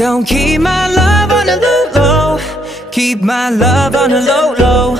Don't keep my love on the low, low. Keep my love on the low, low.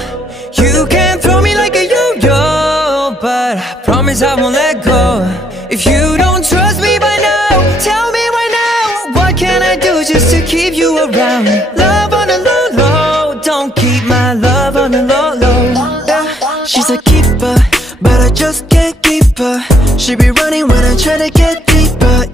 You can throw me like a yo-yo, but I promise I won't let go. If you don't trust me by now, tell me right now. What can I do just to keep you around? Love on the low, low. Don't keep my love on the low, low. Yeah, she's a keeper, but I just can't keep her. She be running when I try to get deeper.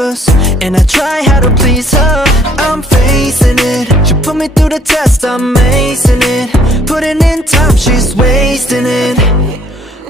And I try how to please her. I'm facing it. She put me through the test, I'm acing it. Putting in time, she's wasting it.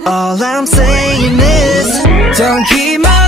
All I'm saying is, Don't keep my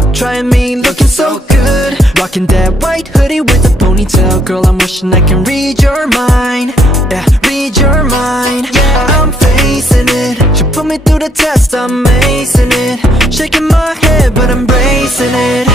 up, trying me, looking so good. Rocking that white hoodie with a ponytail. Girl, I'm wishing I can read your mind. Yeah, read your mind. Yeah, I'm facing it. She put me through the test, I'm acing it. Shaking my head, but I'm bracing it.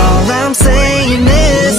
All I'm saying is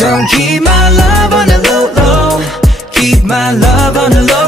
Don't keep my love on the low, low. Keep my love on the low,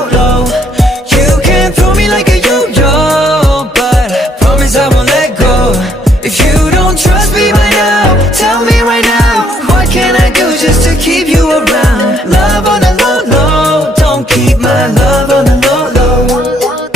just to keep you around? Love on the low, low. Don't keep my love on the low, low.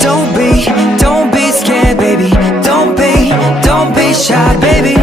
Don't be, don't be scared, baby. Don't be, don't be shy, baby.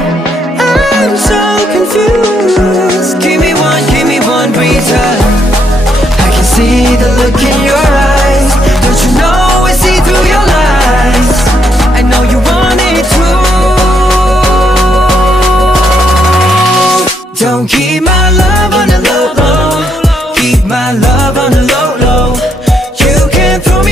keep my love on.